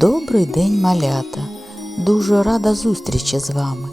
Добрий день, малята. Дуже рада зустрічі з вами.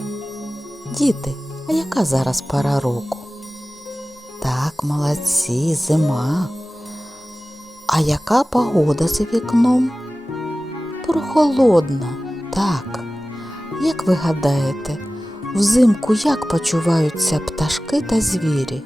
Діти, а яка зараз пора року? Так, молодці, зима. А яка погода за вікном? Прохолодна, так. Як ви гадаєте, взимку як почуваються пташки та звірі?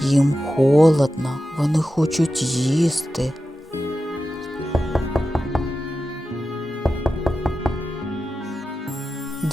Їм холодно, вони хочуть їсти.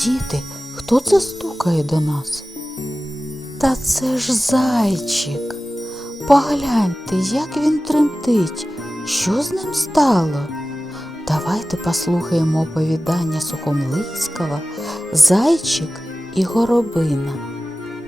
Діти, хто це стукає до нас? Та це ж зайчик. Погляньте, як він тремтить. Що з ним стало? Давайте послухаємо оповідання Сухомлицького Зайчик і горобина.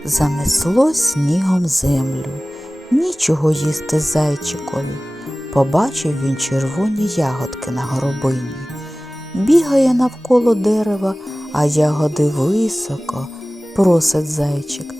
Занесло снігом землю. Нічого їсти зайчикові. Побачив він червоні ягодки на горобині. Бігає навколо дерева, а ягоди високо. Просить зайчик.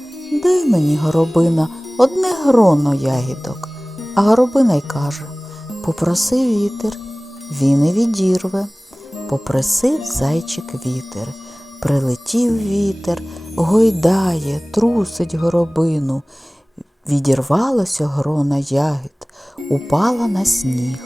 Дай мені горобина одне гроно ягідок. А горобина й каже Попроси вітер, він і відірве. Попросив зайчик вітер. Прилетів вітер, гойдає, трусить горобину. Відірвалося грона ягід, упала на сніг.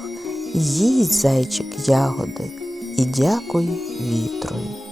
Їсть зайчик ягоди і дякує вітрові.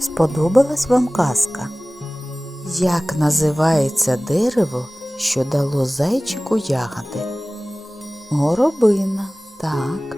Сподобалась вам казка? Як називається дерево, що дало зайчику ягоди? Горобина, так.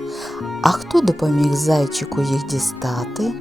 А хто допоміг зайчику їх дістати?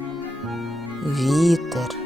Вітер.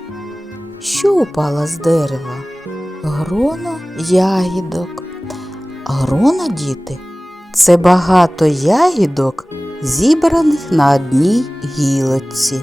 Що упало з дерева? Гроно ягідок. Гроно, діти, це багато ягідок, зібраних на одній гілочці.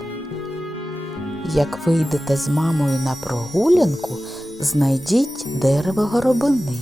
Як вийдете з мамою на прогулянку, знайдіть дерево горобини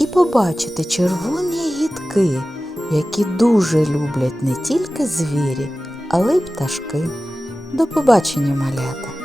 і побачите червоні гітки, які дуже люблять не тільки звірі, але й пташки. До побачення, малята!